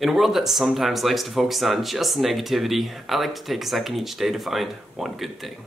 In a world that sometimes likes to focus on just the negativity, I like to take a second each day to find one good thing.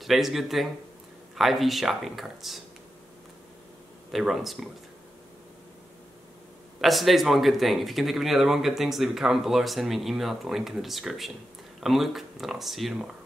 Today's good thing, Hy-Vee shopping carts. They run smooth. That's today's one good thing. If you can think of any other one good things, leave a comment below or send me an email at the link in the description. I'm Luke, and I'll see you tomorrow.